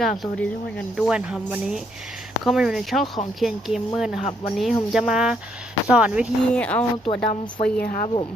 กราบสวัสดีทุกคนกันด้วยนะครับวันนี้ก็มาอยู่ในช่องของเคียนเกมเมอร์นะครับ วันนี้ผมจะมาสอนวิธีเอาตัวดำฟรีนะครับผม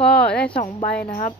ก็ได้สองใบนะครับ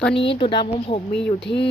ตอนนี้ตัวดำของผมมีอยู่ที่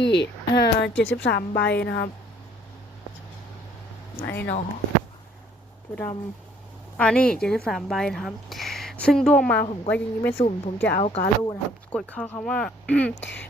เอ่อเจ็ดสิบสามใบนะครับไหนเนาะตัวดำอ่านี่เจ็ดสิบสามใบนะครับ ซึ่งดวงมาผมก็ยังไม่สุ่ม ผมจะเอาการูนะครับ กดเข้าคำว่า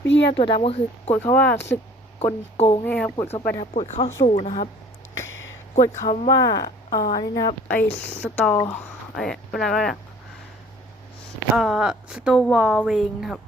วิธีเอาตัวดำก็คือกดเข้าว่าศึก กลโกงไงครับ กดเข้าไปครับ กดเข้าสู่นะครับ กดคำว่าเอ่ออันนี้นะครับ ไอสตอไออะไรวะเนี่ยเอ่อสตอวอลเวงนะครับ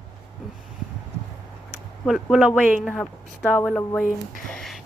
วลวลเวงนะครับสตอวลเวง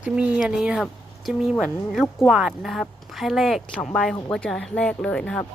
จะมีอันนี้นะครับ จะมีเหมือนลูกกวาดนะครับ ให้แลกสองใบผมก็จะแลกเลยนะครับ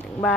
หนึ่งใบ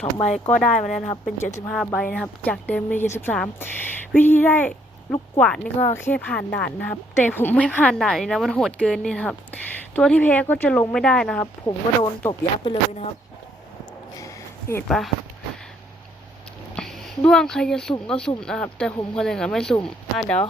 สองใบก็ได้มาแล้วนะครับ เป็นเจ็ดสิบห้าใบนะครับ จากเดิมมีเจ็ดสิบสามวิธีได้ ลูกกวาดนี่ก็แค่ผ่านด่านนะครับ แต่ผมไม่ผ่านด่านนี่นะมันโหดเกินนี่นครับ ตัวที่แพ้ก็จะลงไม่ได้นะครับ ผมก็โดนตบยับไปเลยนะครับ เห็นปะด้วงใครจะสุ่มก็สุ่มนะครับ แต่ผมคนหนึ่งอะไม่สุ่มอะเดี๋ยว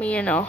มีเนาะ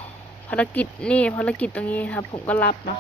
ภารกิจนี่ภารกิจตรงนี้ครับ ผมก็รับเนาะ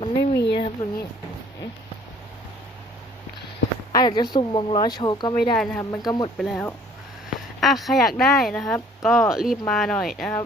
มันไม่มีนะครับตรงนี้อาจจะสุ่มวงล้อโชว์ก็ไม่ได้นะครับ มันก็หมดไปแล้ว อะใครอยากได้นะครับ ก็รีบมาหน่อยนะครับ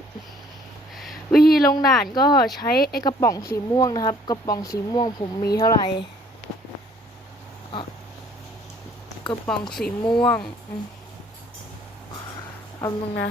วิธีลงด่านก็ใช้ไอ้กระป๋องสีม่วงนะครับ กระป๋องสีม่วงผมมีเท่าไหร่กระป๋องสีม่วงเอามึงนะ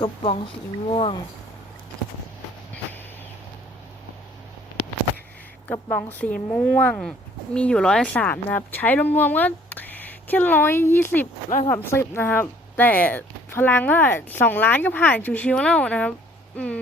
กระป๋องสีม่วง กระป๋องสีม่วง มีอยู่ร้อยสามนะครับ ใช้รวมๆก็ แค่ร้อยยี่สิบร้อยสามสิบนะครับ แต่พลังก็สองล้านก็ผ่านชิวๆแล้วนะครับ อืม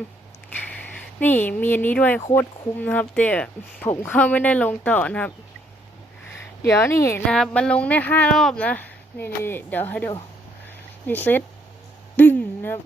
นี่มีอันนี้ด้วยโคตรคุ้มนะครับ แต่ผมก็ไม่ได้ลงต่อนะครับ เดี๋ยวนี่นะครับ มันลงได้ห้ารอบนะ นี่นี่เดี๋ยวให้ดูรีเซ็ตดึงนะครับ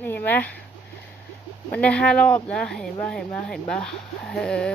นี่เห็นไหมมันได้ห้ารอบนะ เห็นปะเห็นปะเห็นปะเออ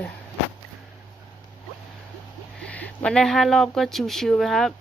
มันได้ห้ารอบก็ชิวๆไปครับ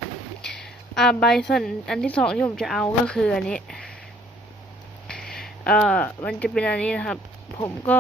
อ่าใบส่วนอันที่สองที่ผมจะเอาก็คืออันนี้ เอ่อ มันจะเป็นอันนี้นะครับ ผมก็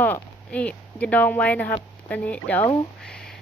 นี่จะดองไว้นะครับ อันนี้เดี๋ยว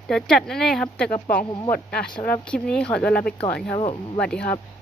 เดี๋ยวจัดแน่ๆครับ แต่กระป๋องผมหมดอะสำหรับคลิปนี้ขอตัวลาไปก่อนครับผมสวัสดีครับ